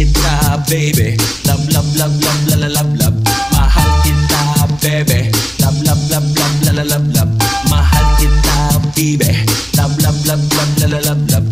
kita, baby. Love, love, love, love, love. la, love, love. Mahal kita, baby. Love, love, love, love, love, la, love, love. Mahal kita, baby. Love, love, love, love, love, love, love.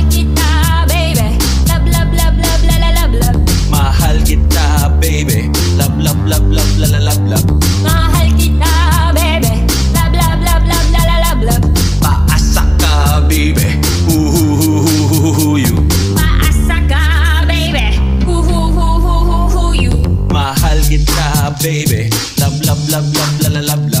baby. Love, love, love, love, love, love, love.